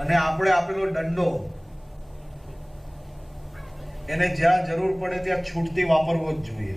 અને આપણે આપેલો દંડો એને જ્યાં જરૂર પડે ત્યાં છૂટતી વાપરવો જ જોઈએ.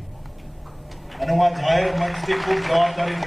અને હું આ જાહેર મંચથી ખૂબ જવાબદારી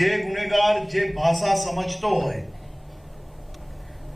જે ગુનેગાર જે ભાષા સમજતો હોય,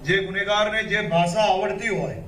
જે ગુનેગારને જે ભાષા આવડતી હોય,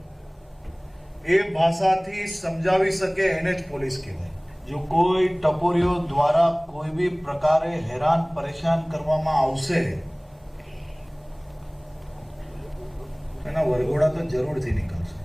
એ ભાષાથી સમજાવી શકે એને જ પોલીસ કહેવાય. જો કોઈ ટપોરીઓ દ્વારા કોઈ બી પ્રકારે હેરાન પરેશાન કરવામાં આવશે એના વરઘોડા તો જરૂરથી નીકળશે.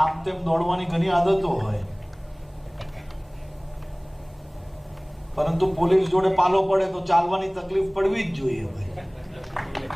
આમ તેમ દોડવાની ઘણી આદતો હોય. પરંતુ પોલીસ જોડે પાલો પડે તો ચાલવાની તકલીફ પડવી જ જોઈએ ભાઈ.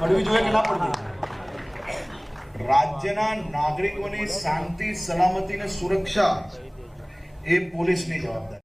પડવી જોઈએ કે ના પડવી રાજ્યના નાગરિકોની શાંતિ સલામતી અને સુરક્ષા એ પોલીસની જવાબદારી.